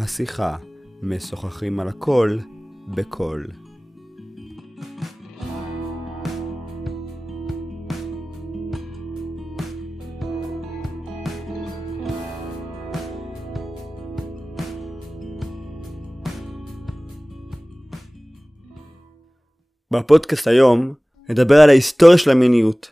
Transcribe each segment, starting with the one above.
השיחה, משוחחים על הכל, בקול. בפודקאסט היום נדבר על ההיסטוריה של המיניות.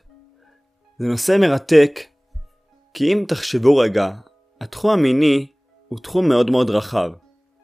זה נושא מרתק, כי אם תחשבו רגע, התחום המיני הוא תחום מאוד מאוד רחב.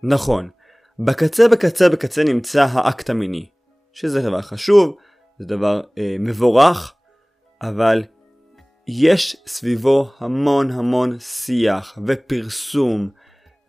נכון, בקצה בקצה בקצה נמצא האקט המיני, שזה דבר חשוב, זה דבר אה, מבורך, אבל יש סביבו המון המון שיח ופרסום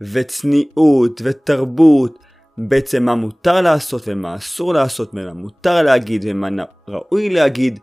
וצניעות ותרבות בעצם מה מותר לעשות ומה אסור לעשות, ומה מותר להגיד ומה ראוי להגיד,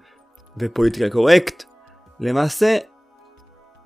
ופוליטיקה קורקט. למעשה,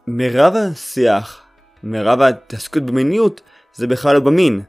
מרב השיח, מרב ההתעסקות במיניות, זה בכלל לא במין,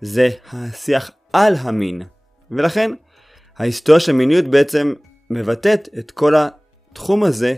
זה השיח על המין. ולכן, ההיסטוריה של מיניות בעצם מבטאת את כל התחום הזה,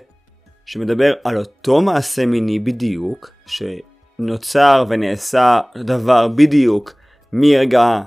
שמדבר על אותו מעשה מיני בדיוק, שנוצר ונעשה דבר בדיוק מרגע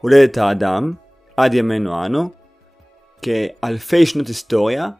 הולדת האדם עד ימינו אנו, כאלפי שנות היסטוריה,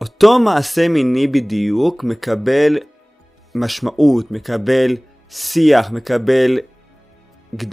אותו מעשה מיני בדיוק מקבל משמעות, מקבל שיח, מקבל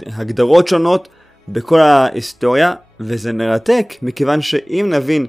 הגדרות שונות בכל ההיסטוריה, וזה מרתק מכיוון שאם נבין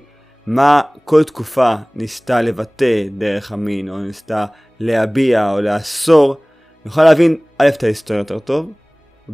מה כל תקופה ניסתה לבטא דרך המין, או ניסתה להביע או לאסור, נוכל להבין א' את ההיסטוריה יותר טוב,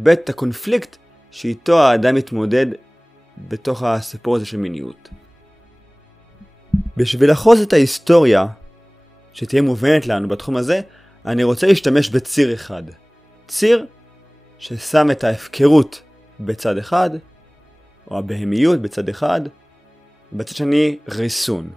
ב' את הקונפליקט שאיתו האדם מתמודד בתוך הסיפור הזה של מיניות. בשביל לחוז את ההיסטוריה שתהיה מובנת לנו בתחום הזה, אני רוצה להשתמש בציר אחד. ציר ששם את ההפקרות בצד אחד, או הבהמיות בצד אחד, בצד שני ריסון.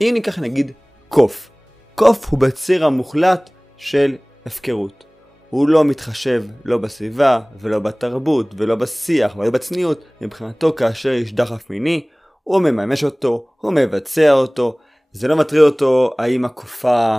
אם ניקח נגיד קוף, קוף הוא בציר המוחלט של הפקרות. הוא לא מתחשב לא בסביבה, ולא בתרבות, ולא בשיח, ולא בצניעות, מבחינתו כאשר יש דחף מיני, הוא מממש אותו, הוא מבצע אותו, זה לא מטריד אותו האם הקופה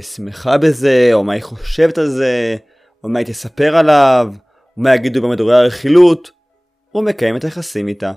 שמחה בזה, או מה היא חושבת על זה, או מה היא תספר עליו, או מה יגידו במדורי הרכילות, הוא מקיים את היחסים איתה.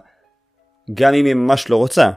גם אם היא ממש לא רוצה.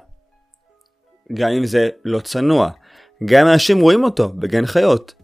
גם אם זה לא צנוע. גם אם אנשים רואים אותו בגן חיות.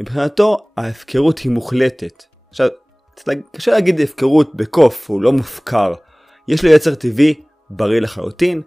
מבחינתו ההפקרות היא מוחלטת. עכשיו, קשה להגיד הפקרות בקוף, הוא לא מופקר. יש לו יצר טבעי בריא לחלוטין,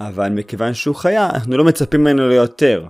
אבל מכיוון שהוא חיה, אנחנו לא מצפים ממנו ליותר.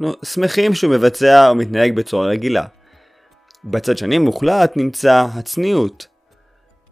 אנחנו שמחים שהוא מבצע או מתנהג בצורה רגילה. בצד שני מוחלט נמצא הצניעות,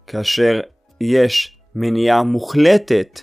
כאשר יש מניעה מוחלטת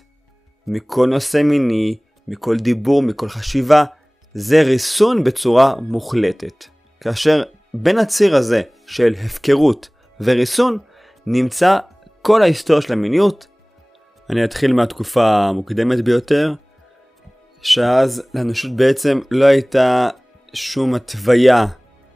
מכל נושא מיני, מכל דיבור, מכל חשיבה, זה ריסון בצורה מוחלטת. כאשר בין הציר הזה של הפקרות וריסון נמצא כל ההיסטוריה של המיניות. אני אתחיל מהתקופה המוקדמת ביותר, שאז לאנושות בעצם לא הייתה שום התוויה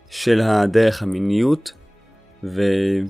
של הדרך המיניות, ולאדם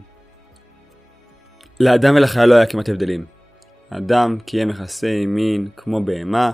ולחיה לא היה כמעט הבדלים. האדם קיים יחסי מין כמו בהמה,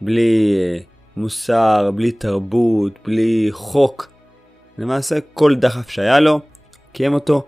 בלי uh, מוסר, בלי תרבות, בלי חוק. למעשה כל דחף שהיה לו, קיים אותו,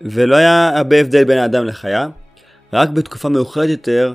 ולא היה הרבה הבדל בין האדם לחיה. רק בתקופה מאוחרת יותר,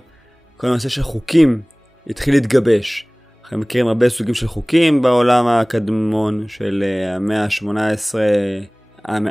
כל הנושא של חוקים התחיל להתגבש. אנחנו מכירים הרבה סוגים של חוקים בעולם הקדמון של אה, המאה ה-18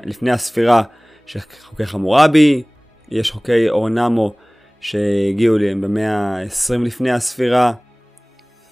לפני הספירה, של חוקי חמורבי, יש חוקי אורנמו שהגיעו במאה ה-20 לפני הספירה,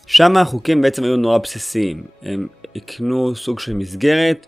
שם החוקים בעצם היו נורא בסיסיים. הם הקנו סוג של מסגרת,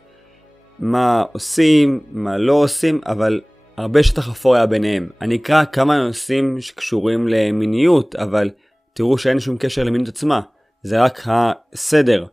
מה עושים, מה לא עושים, אבל הרבה שטח אפור היה ביניהם. אני אקרא כמה נושאים שקשורים למיניות, אבל תראו שאין שום קשר למיניות עצמה. זה רק הסדר.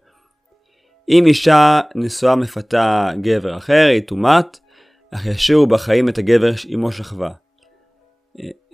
אם אישה נשואה מפתה גבר אחר, היא טומאת, אך ישאירו בחיים את הגבר עמו שכבה.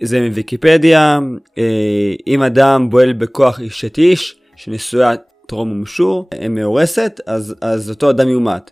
זה מוויקיפדיה, אה, אם אדם בועל בכוח אשת איש, שנישואיה טרום מומשו, מאורסת, אז, אז אותו אדם יומת.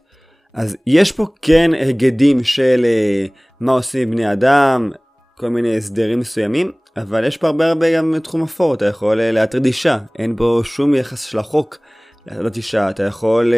אז יש פה כן היגדים של uh, מה עושים בני אדם, כל מיני הסדרים מסוימים, אבל יש פה הרבה הרבה גם תחום אפור, אתה יכול uh, להטריד אישה, אין פה שום יחס של החוק להטריד אישה, אתה יכול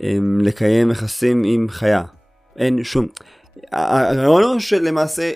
uh, לקיים יחסים עם חיה. אין שום... הרעיון הוא שלמעשה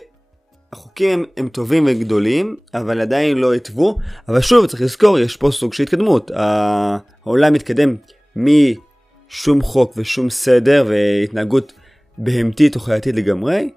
החוקים הם, הם טובים וגדולים, אבל עדיין לא התוו. אבל שוב, צריך לזכור, יש פה סוג של התקדמות. העולם מתקדם משום חוק ושום סדר והתנהגות בהמתית או חייתית לגמרי,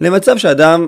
למצב שאדם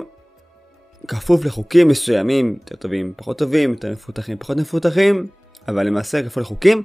כפוף לחוקים מסוימים, יותר טובים, פחות טובים, יותר מפותחים, פחות מפותחים, אבל למעשה כפוף לחוקים,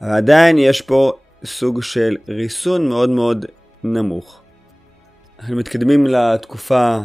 אבל עדיין יש פה סוג של ריסון מאוד מאוד נמוך. אנחנו מתקדמים לתקופה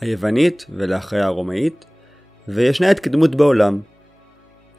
היוונית ולאחריה הרומאית, וישנה התקדמות בעולם.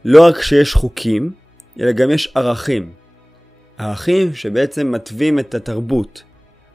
לא רק שיש חוקים, אלא גם יש ערכים. ערכים שבעצם מתווים את התרבות.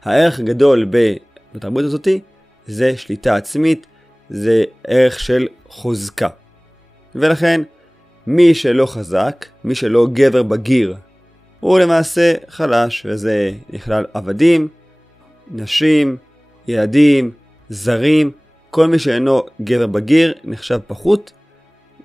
הערך הגדול בתרבות הזאתי זה שליטה עצמית, זה ערך של חוזקה. ולכן, מי שלא חזק, מי שלא גבר בגיר, הוא למעשה חלש, וזה נכלל עבדים, נשים, ילדים, זרים, כל מי שאינו גבר בגיר נחשב פחות,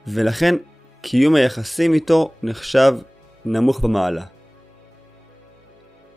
ולכן קיום היחסים איתו נחשב נמוך במעלה.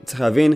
צריך להבין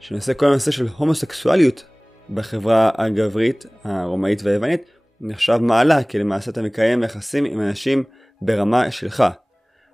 שנושא כל הנושא של הומוסקסואליות בחברה הגברית, הרומאית והיוונית, נחשב מעלה, כי למעשה אתה מקיים יחסים עם אנשים ברמה שלך.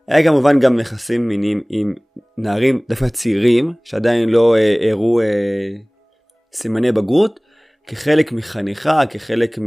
היה כמובן גם יחסים מיניים עם נערים דווקא צעירים, שעדיין לא אה, הראו אה, סימני בגרות, כחלק מחניכה, כחלק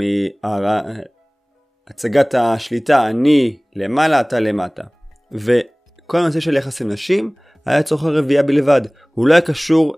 מהצגת השליטה, אני למעלה, אתה למטה. וכל הנושא של יחס עם נשים היה צורך הרבייה בלבד. הוא לא היה קשור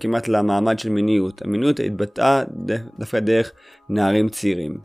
כמעט למעמד של מיניות. המיניות התבטאה דווקא דרך נערים צעירים.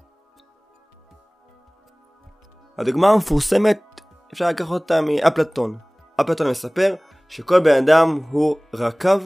הדוגמה המפורסמת, אפשר לקחת אותה מאפלטון. אפלטון מספר שכל בן אדם הוא רכב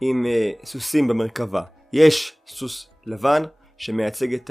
עם uh, סוסים במרכבה. יש סוס לבן שמייצג את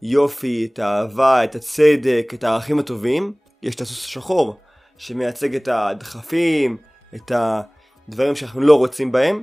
היופי, את האהבה, את הצדק, את הערכים הטובים. יש את הסוס השחור שמייצג את הדחפים, את הדברים שאנחנו לא רוצים בהם.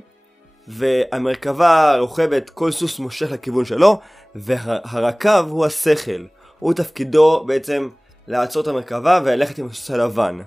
והמרכבה רוכבת, כל סוס מושך לכיוון שלו, והרכב הוא השכל. הוא תפקידו בעצם לעצור את המרכבה וללכת עם הסוס הלבן.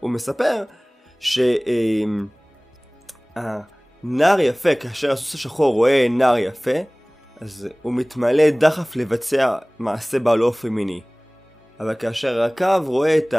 הוא מספר ש... אה, נער יפה, כאשר הסוס השחור רואה נער יפה, אז הוא מתמלא דחף לבצע מעשה בעל אופי מיני. אבל כאשר הקו רואה את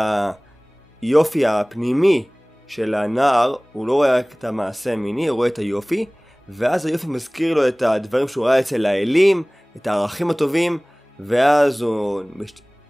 היופי הפנימי של הנער, הוא לא רואה רק את המעשה המיני, הוא רואה את היופי, ואז היופי מזכיר לו את הדברים שהוא ראה אצל האלים, את הערכים הטובים, ואז הוא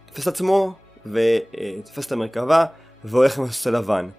תופס עצמו, ותופס את המרכבה, והולך עם הסוס הלבן.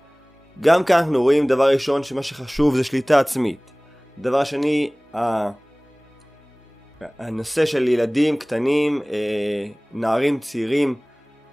גם כאן אנחנו רואים דבר ראשון שמה שחשוב זה שליטה עצמית. דבר שני, הנושא של ילדים קטנים, אה, נערים צעירים,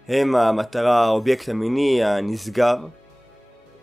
הם המטרה, האובייקט המיני הנשגב.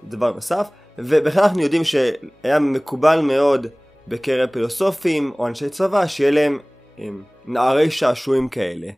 דבר נוסף, ובכלל אנחנו יודעים שהיה מקובל מאוד בקרב פילוסופים או אנשי צבא שיהיה להם הם, נערי שעשועים כאלה.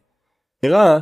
נראה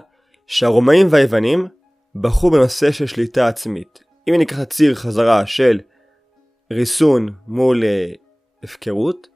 שהרומאים והיוונים בחרו בנושא של שליטה עצמית. אם ניקח את ציר חזרה של ריסון מול uh, הפקרות,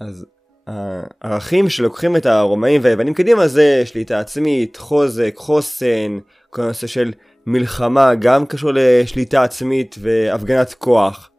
אז הערכים שלוקחים את הרומאים והיוונים קדימה זה שליטה עצמית, חוזק, חוסן, כל הנושא של מלחמה גם קשור לשליטה עצמית והפגנת כוח.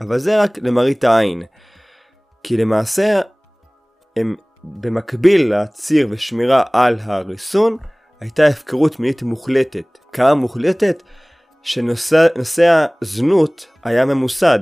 אבל זה רק למראית העין. כי למעשה הם במקביל לציר ושמירה על הריסון הייתה הפקרות מינית מוחלטת. כמה מוחלטת? שנושא הזנות היה ממוסד.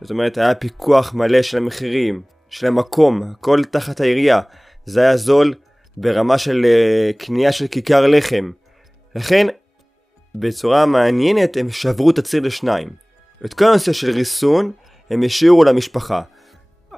זאת אומרת, היה פיקוח מלא של המחירים, של המקום, הכל תחת העירייה. זה היה זול ברמה של uh, קנייה של כיכר לחם. לכן, בצורה מעניינת, הם שברו את הציר לשניים. את כל הנושא של ריסון, הם השאירו למשפחה.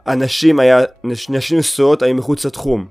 הנשים היה, נשים נשואות היו מחוץ לתחום.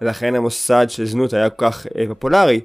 ולכן המוסד של זנות היה כל כך uh, פופולרי,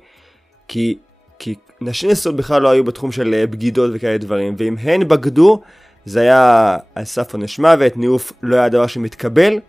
כי כי נשים נשואות בכלל לא היו בתחום של אה, בגידות וכאלה דברים, ואם הן בגדו, זה היה על סף עונש מוות, ניאוף לא היה דבר שמתקבל,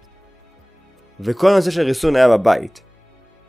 וכל הנושא של ריסון היה בבית.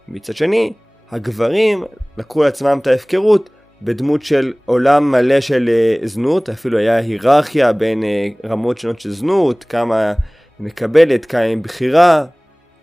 מצד שני, הגברים לקחו לעצמם את ההפקרות בדמות של עולם מלא של uh, זנות, אפילו היה היררכיה בין uh, רמות שונות של זנות, כמה מקבלת, כמה עם בחירה,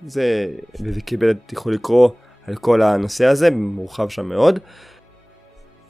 זה בוויקיבלד תוכלו לקרוא על כל הנושא הזה, מורחב שם מאוד.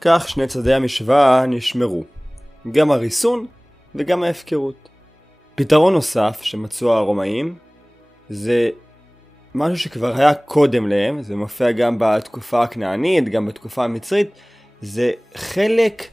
כך שני צדי המשוואה נשמרו. גם הריסון וגם ההפקרות. פתרון נוסף שמצאו הרומאים זה משהו שכבר היה קודם להם, זה מופיע גם בתקופה הכנענית, גם בתקופה המצרית, זה חלק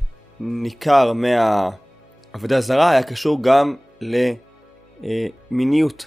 ניכר מהעבודה הזרה היה קשור גם למיניות.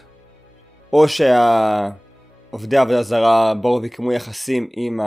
או שהעובדי העבודה זרה באו ויקמו יחסים עם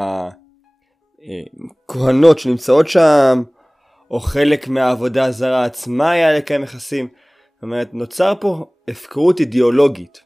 הכהנות שנמצאות שם, או חלק מהעבודה הזרה עצמה היה לקיים יחסים. זאת אומרת, נוצר פה הפקרות אידיאולוגית.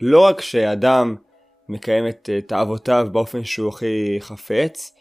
לא רק שאדם מקיים את תאוותיו באופן שהוא הכי חפץ,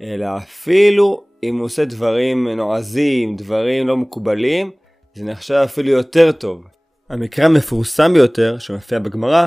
אלא אפילו אם הוא עושה דברים נועזים, דברים לא מקובלים, זה נחשב אפילו יותר טוב. המקרה המפורסם ביותר שמופיע בגמרא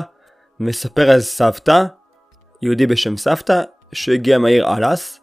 מספר על סבתא, יהודי בשם סבתא, שהגיע מהעיר אלאס.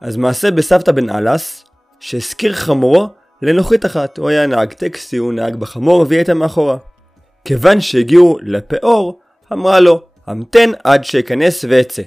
אז מעשה בסבתא בן אלאס, שהזכיר חמורו לנוחית אחת. הוא היה נהג טקסי, הוא נהג בחמור והיא הייתה מאחורה. כיוון שהגיעו לפאור, אמרה לו, המתן עד שיכנס ואצא.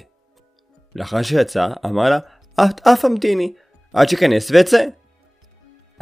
לאחר שיצא, אמר לה, את אף המתיני, עד שיכנס ואצא.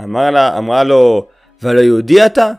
אמר לה, אמרה לו, ולא יהודי אתה?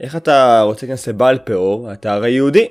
איך אתה רוצה להיכנס לבעל פאור? אתה הרי יהודי.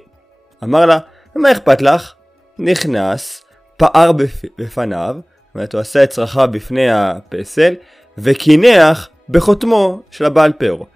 אמר לה, מה אכפת לך? נכנס, פער בפניו, זאת אומרת הוא עשה את צרכיו בפני הפסל, וקינח בחותמו של הבעל פאור.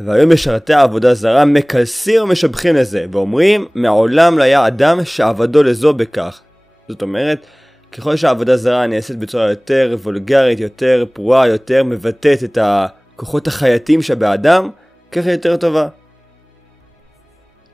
והיום משרתי העבודה זרה מקלסים ומשבחים לזה, ואומרים, מעולם לא היה אדם שעבדו לזו בכך. זאת אומרת, ככל שהעבודה זרה נעשית בצורה יותר וולגרית, יותר פרועה, יותר מבטאת את הכוחות החייתיים שבאדם, ככה יותר טובה.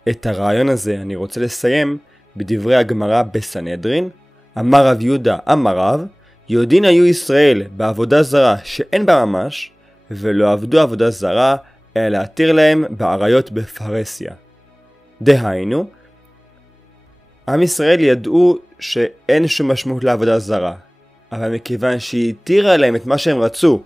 את הרעיון הזה אני רוצה לסיים בדברי הגמרא בסנהדרין, אמר רב יהודה אמר רב, יהודין היו ישראל בעבודה זרה שאין בה ממש, ולא עבדו עבודה זרה, אלא להתיר להם באריות בפרהסיה. דהיינו, עם ישראל ידעו שאין שום משמעות לעבודה זרה, אבל מכיוון שהיא התירה להם את מה שהם רצו,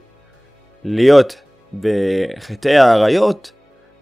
להיות בחטאי האריות,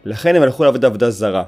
לכן הם הלכו לעבוד עבודה זרה.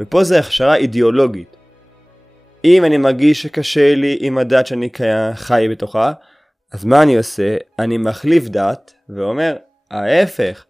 ופה זה הכשרה אידיאולוגית. אם אני מרגיש שקשה לי עם הדת שאני חי בתוכה, אז מה אני עושה? אני מחליף דת ואומר, ההפך,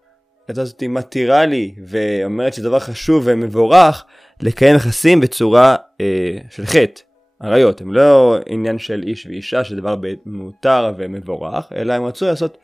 הדת הזאת מתירה לי ואומרת שזה דבר חשוב ומבורך לקיים יחסים בצורה אה, של חטא. עריות הם לא עניין של איש ואישה שזה דבר מותר ומבורך, אלא הם רצו לעשות,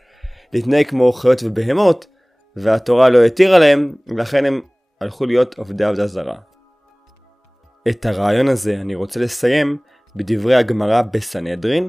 להתנהג כמו חיות ובהמות, והתורה לא התירה להם, ולכן הם הלכו להיות עובדי עבודה זרה. את הרעיון הזה אני רוצה לסיים בדברי הגמרא בסנהדרין,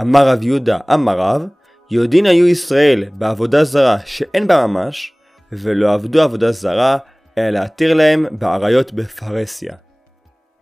אמר רב יהודה אמר רב, יהודין היו ישראל בעבודה זרה שאין בה ממש, ולא עבדו עבודה זרה, אלא להתיר להם באריות בפרהסיה.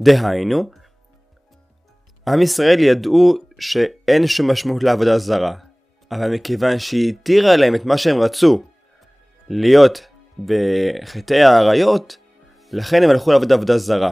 דהיינו, עם ישראל ידעו שאין שום משמעות לעבודה זרה, אבל מכיוון שהיא התירה להם את מה שהם רצו, להיות בחטאי האריות, לכן הם הלכו לעבוד עבודה זרה.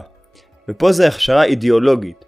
ופה זה הכשרה אידיאולוגית.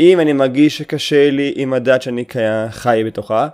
אם אני מרגיש שקשה לי עם הדת שאני חי בתוכה,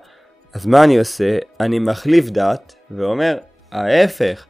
אז מה אני עושה? אני מחליף דת ואומר, ההפך,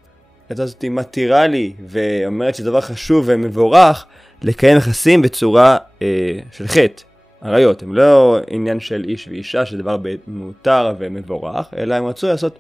הדת הזאת מתירה לי ואומרת שזה דבר חשוב ומבורך לקיים יחסים בצורה אה, של חטא. עריות הם לא עניין של איש ואישה שזה דבר מותר ומבורך, אלא הם רצו לעשות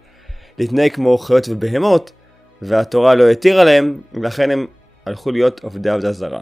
להתנהג כמו חיות ובהמות, והתורה לא התירה להם, ולכן הם הלכו להיות עובדי עבודה זרה.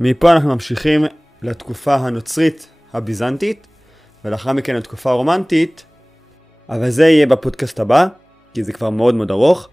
מפה אנחנו ממשיכים לתקופה הנוצרית הביזנטית, ולאחר מכן לתקופה הרומנטית, אבל זה יהיה בפודקאסט הבא, כי זה כבר מאוד מאוד ארוך.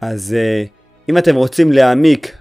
אז uh, אם אתם רוצים להעמיק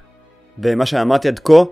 במה שאמרתי עד כה,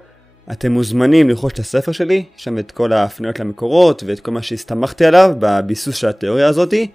אתם מוזמנים לרכוש את הספר שלי, יש שם את כל ההפניות למקורות ואת כל מה שהסתמכתי עליו בביסוס של התיאוריה הזאתי.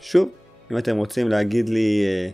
שוב, אם אתם רוצים להגיד לי אה,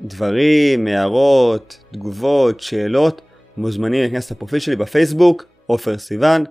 דברים, הערות, תגובות, שאלות, מוזמנים להיכנס לפרופיל שלי בפייסבוק, עופר סיוון,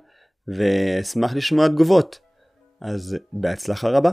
ואשמח לשמוע תגובות. אז בהצלחה רבה.